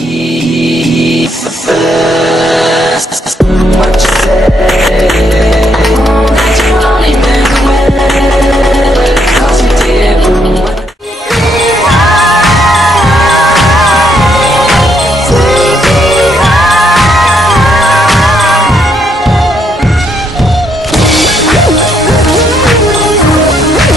eat the best.